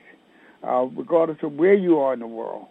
uh, regardless of where you are in the world,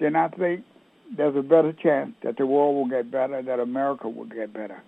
then I think there's a better chance that the world will get better, that America will get better.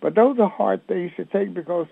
But those are hard things to take because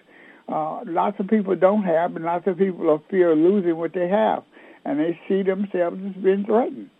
uh, lots of people don't have, and lots of people are fear of losing what they have, and they see themselves as being threatened.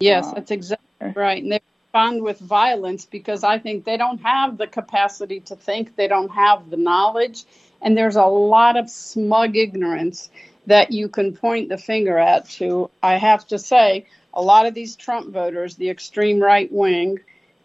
Yes, uh, that's exactly eh. right. And they respond with violence because I think they don't have the capacity to think, they don't have the knowledge, and there's a lot of smug ignorance that you can point the finger at to. I have to say, a lot of these Trump voters, the extreme right wing,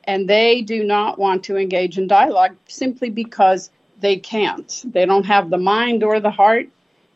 and they do not want to engage in dialogue simply because they can't. They don't have the mind or the heart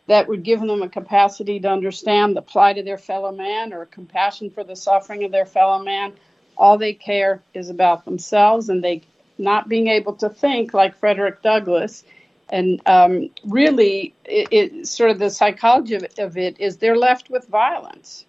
that would give them a capacity to understand the plight of their fellow man or compassion for the suffering of their fellow man. All they care is about themselves and they not being able to think like Frederick Douglass. And um, really, it, it, sort of the psychology of it, of it is they're left with violence.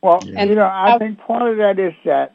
Well, and, you know, I think part of that is that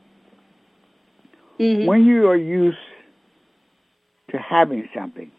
mm-hmm. when you are used to having something,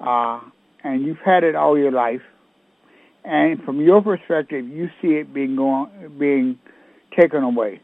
uh, and you've had it all your life, and from your perspective, you see it being going, being taken away.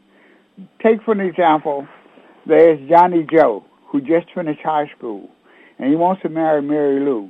Take for an example, there's Johnny Joe who just finished high school, and he wants to marry Mary Lou.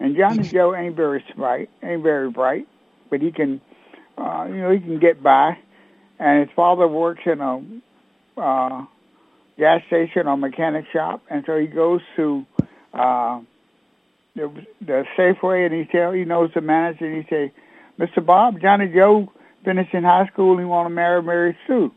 And Johnny Joe ain't very smart, ain't very bright, but he can, uh, you know, he can get by. And his father works in a uh, gas station or mechanic shop, and so he goes to uh, the, the Safeway, and he tell he knows the manager, and he say, "Mr. Bob, Johnny Joe finished in high school. He want to marry Mary Sue,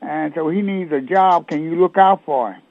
and so he needs a job. Can you look out for him?"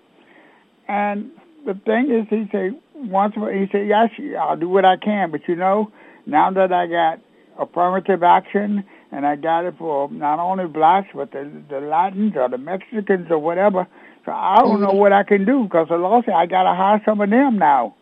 And the thing is, he say once he said, "Yes, I'll do what I can, but you know, now that I got affirmative action." And I got it for not only blacks, but the, the Latins or the Mexicans or whatever. So I don't know mm-hmm. what I can do because the law said I got to hire some of them now.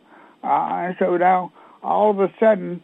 Uh, and so now, all of a sudden,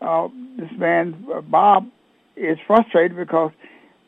uh, this man, uh, Bob, is frustrated because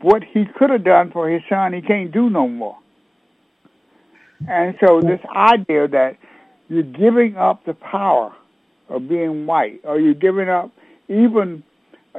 what he could have done for his son, he can't do no more. And so this idea that you're giving up the power of being white, or you're giving up even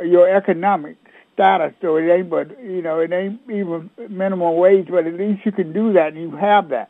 your economic status, so it ain't but you know it ain't even minimum wage, but at least you can do that and you have that.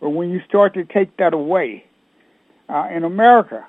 But when you start to take that away, uh, in America.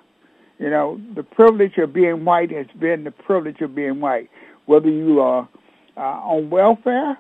You know, the privilege of being white has been the privilege of being white, whether you are uh, on welfare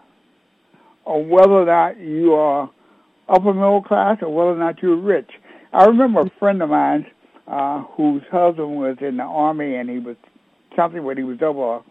or whether or not you are upper middle class or whether or not you're rich. I remember a friend of mine uh, whose husband was in the army and he was something when he was over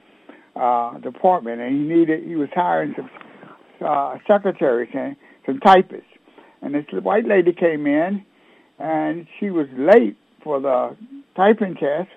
a uh, department and he needed he was hiring some uh, secretaries and some typists. And this white lady came in and she was late for the typing test.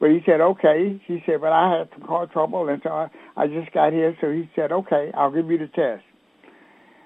But he said, okay. She said, but I had some car trouble, and so I, I just got here. So he said, okay, I'll give you the test.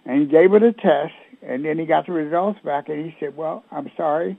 And he gave her the test, and then he got the results back, and he said, well, I'm sorry,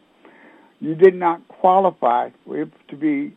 you did not qualify to be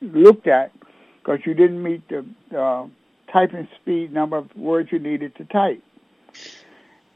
looked at because you didn't meet the uh, typing speed number of words you needed to type.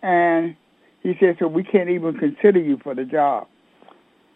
And he said, so we can't even consider you for the job.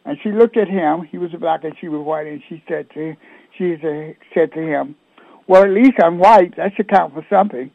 And she looked at him. He was black and she was white, and she said to she said to him, "Well, at least I'm white. That should count for something."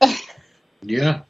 yeah.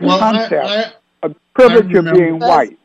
The well, concept I, I, of privilege of being white.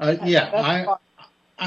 Uh, yeah, I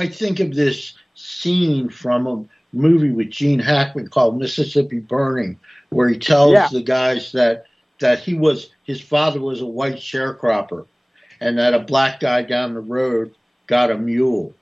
I think of this scene from a movie with Gene Hackman called Mississippi Burning, where he tells yeah. the guys that that he was his father was a white sharecropper, and that a black guy down the road got a mule,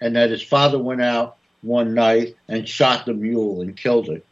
and that his father went out one night and shot the mule and killed it.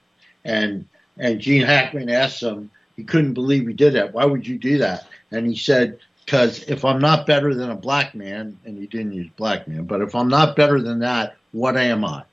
And and Gene Hackman asked him, he couldn't believe he did that. Why would you do that? And he said, because if I'm not better than a black man, and he didn't use black man, but if I'm not better than that, what am I?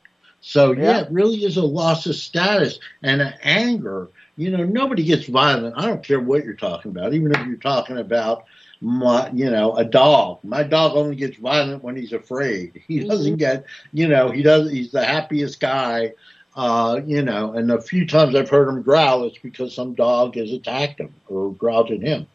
So yeah, yeah it really is a loss of status and an anger. You know, nobody gets violent. I don't care what you're talking about, even if you're talking about my, you know, a dog. My dog only gets violent when he's afraid. He mm-hmm. doesn't get, you know, he does. He's the happiest guy, uh, you know. And a few times I've heard him growl, it's because some dog has attacked him or growled at him.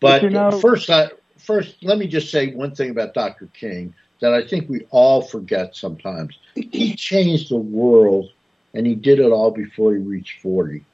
But, but you know, first, I, first, let me just say one thing about Dr. King that I think we all forget sometimes. He changed the world, and he did it all before he reached 40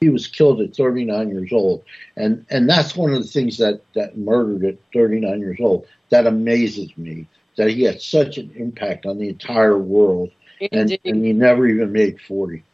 he was killed at 39 years old, and and that's one of the things that that murdered at 39 years old that amazes me that he had such an impact on the entire world, and and he never even made 40.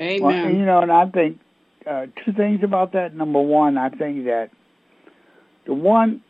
Amen. Well, you know, and I think uh, two things about that. Number one, I think that the one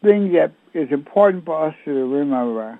thing that is important for us to remember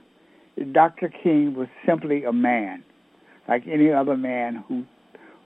is Dr. King was simply a man, like any other man who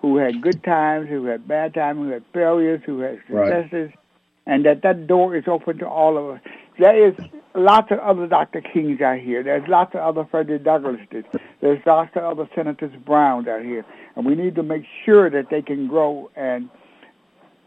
who had good times, who had bad times, who had failures, who had successes, right. and that that door is open to all of us. There is lots of other Dr. Kings out here. There's lots of other Frederick Douglasses. There's lots of other Senators Brown out here, and we need to make sure that they can grow and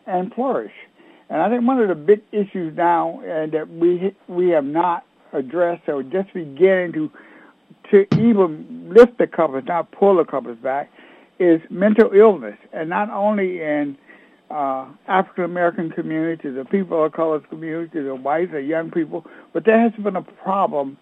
and flourish. And I think one of the big issues now, and that we we have not addressed, or just beginning to to even lift the covers, not pull the covers back, is mental illness, and not only in uh, African American community, the people of color community, the whites, the young people, but there has been a problem,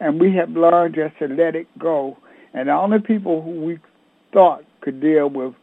and we have learned just to let it go. And the only people who we thought could deal with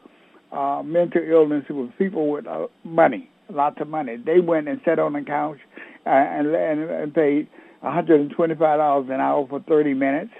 uh, mental illness were people with uh, money, lots of money. They went and sat on the couch uh, and, and, and paid $125 an hour for 30 minutes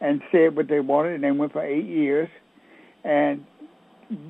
and said what they wanted, and they went for eight years and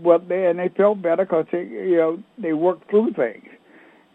what they and they felt better because they you know they worked through things.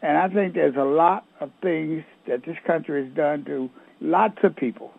And I think there's a lot of things that this country has done to lots of people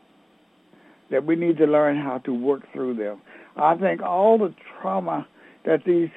that we need to learn how to work through them. I think all the trauma that these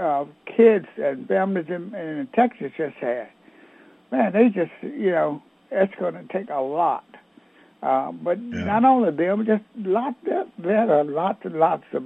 uh, kids and families in, in Texas just had, man, they just you know it's going to take a lot. Uh, but yeah. not only them, just lots. There are lots and lots of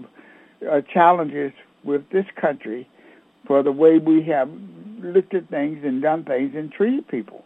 uh, challenges with this country for the way we have looked at things and done things and treated people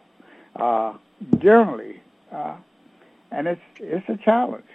uh, generally, uh, and it's it's a challenge.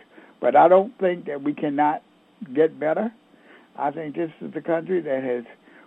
But I don't think that we cannot get better. I think this is the country that has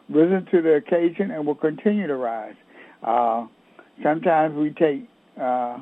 risen to the occasion and will continue to rise. Uh, sometimes we take uh,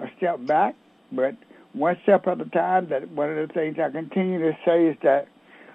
a step back, but one step at a time. That one of the things I continue to say is that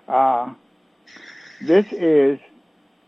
uh, this is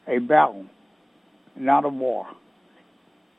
a battle, not a war.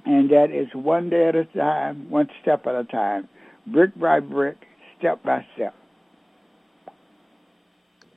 And that is one day at a time, one step at a time, brick by brick, step by step.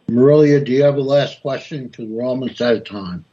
Marilia, do you have a last question? Because we're almost out of time.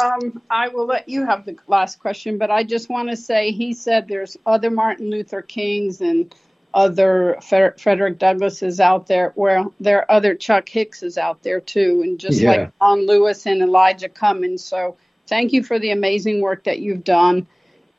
Um, I will let you have the last question, but I just want to say he said there's other Martin Luther Kings and other Frederick Douglass is out there. Well, there are other Chuck Hickses out there too, and just yeah. like John Lewis and Elijah Cummings. So thank you for the amazing work that you've done,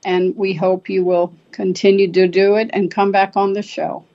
and we hope you will continue to do it and come back on the show.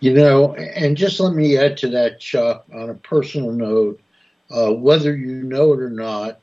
You know, and just let me add to that, Chuck, on a personal note, uh, whether you know it or not,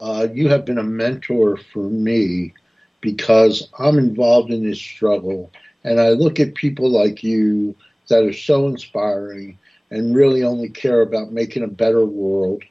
uh, you have been a mentor for me because I'm involved in this struggle and I look at people like you that are so inspiring and really only care about making a better world.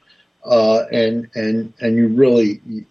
Uh, and and and you really you,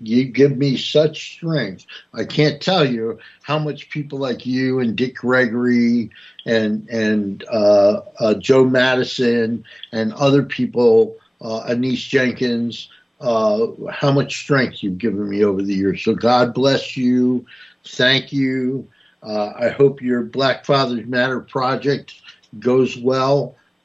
you, give me such strength. I can't tell you how much people like you and Dick Gregory and and uh, uh, Joe Madison and other people, uh, Anise Jenkins, uh, how much strength you've given me over the years. So God bless you. Thank you. Uh, I hope your Black Fathers Matter project goes well.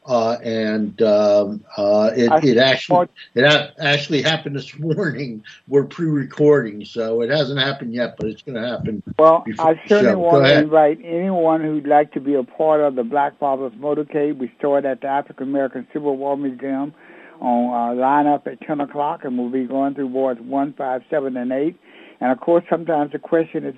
uh, and um, uh, it, it actually it actually happened this morning. We're pre-recording, so it hasn't happened yet, but it's going to happen. Well, I certainly want to invite anyone who'd like to be a part of the Black Fathers Motorcade. We start at the African American Civil War Museum on uh, line up at 10 o'clock, and we'll be going through wards one, five, seven, and 8. And of course, sometimes the question is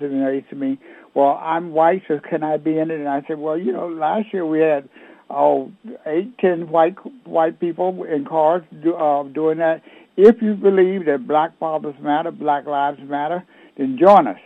raised to me, well, I'm white, so can I be in it? And I said, well, you know, last year we had oh, eight, ten white white people in cars do, uh, doing that. If you believe that Black Fathers Matter, Black Lives Matter, then join us.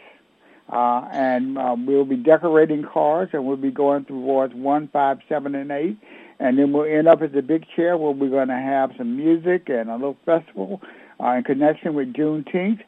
Uh, and um, we'll be decorating cars, and we'll be going through wards one, five, seven, and eight, and then we'll end up at the big chair where we're going to have some music and a little festival uh, in connection with Juneteenth,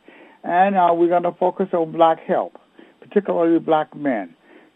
and uh, we're going to focus on black health, particularly black men.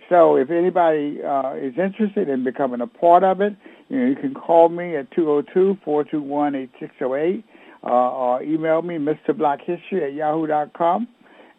So if anybody uh, is interested in becoming a part of it, you know, you can call me at 202-421-8608 uh, or email me, mrblackhistory at yahoo.com,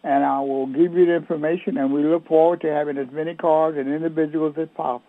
and I will give you the information, and we look forward to having as many cars and individuals as possible.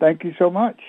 Thank you so much.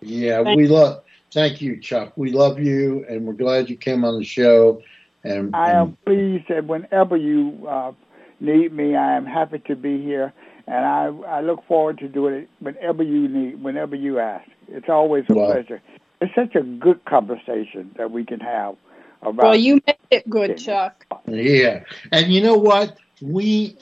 Yeah, Thank we love. Thank you, Chuck. We love you, and we're glad you came on the show. And, I am pleased that whenever you uh, need me, I am happy to be here and I I look forward to doing it whenever you need, whenever you ask. It's always a pleasure. It's such a good conversation that we can have about. Well, you made it good, Chuck. Yeah, and you know what? We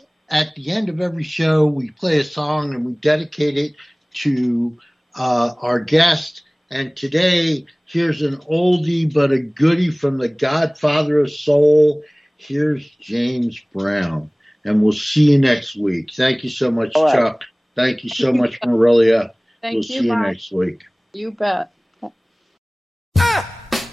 at the end of every show we play a song and we dedicate it to uh, our guest. And today, here's an oldie but a goodie from the Godfather of Soul. Here's James Brown and we'll see you next week. Thank you so much, Chuck. Thank you so much, Marilia. Thank we'll you, see you next week. You bet.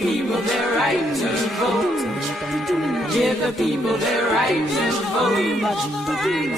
People their right to vote. Give the people their right to vote.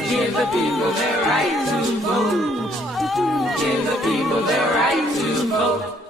Give the people their right to vote. Give the people their right to vote.